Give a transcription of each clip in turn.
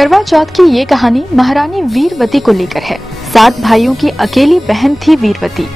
करवा चौथ की ये कहानी महारानी वीरवती को लेकर है। सात भाइयों की अकेली बहन थी वीरवती।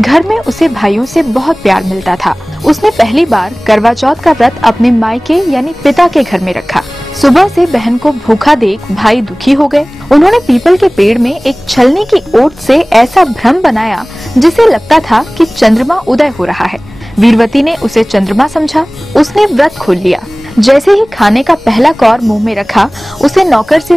घर में उसे भाइयों से बहुत प्यार मिलता था। उसने पहली बार करवा चौथ का व्रत अपने मायके यानी पिता के घर में रखा। सुबह से बहन को भूखा देख भाई दुखी हो गए। उन्होंने पीपल के पेड़ में एक छलनी की ओट से ऐसा भ्रम बनाया, जिसे लगता था कि चंद्रमा उदय हो रहा है। वीरवती ने उसे चंद्रमा समझा। उसने व्रत खोल लिया। जैसे ही खाने का पहला कौर मुँह में रखा, उसे नौकर से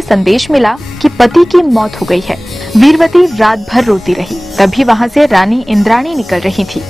संदेश मिला कि पति की मौत हो गई है। वीरवती रात भर रोती रही। तभी वहाँ से रानी इंद्राणी निकल रही थी।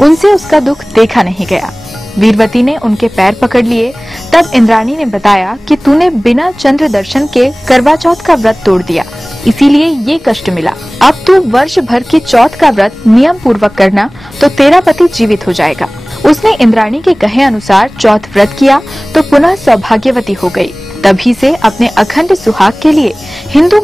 उनसे उसका दुख देखा नहीं गया। वीरवती ने उनके पैर पकड़ लिए। तब इंद्राणी ने बताया कि तूने बिना चंद्र दर्शन के करवा चौथ का व्रत तोड़ दिया। इसीलिए ये कष्ट मिला। अब तू वर्ष भर की चौथ का व्रत नियम पूर्वक करना तो तेरा पति जीवित हो जाएगा। उसने इंद्राणी के कहे अनुसार चौथ व्रत किया तो पुनः सौभाग्यवती हो गई तभी से अपने अखंड सुहाग के लिए हिंदू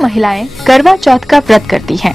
महिलाएँ करवा चौथ का व्रत करती हैं।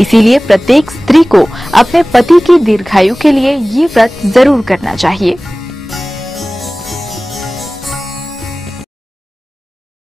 इसीलिए प्रत्येक स्त्री को अपने पति की दीर्घायु के लिए ये व्रत ज़रूर करना चाहिए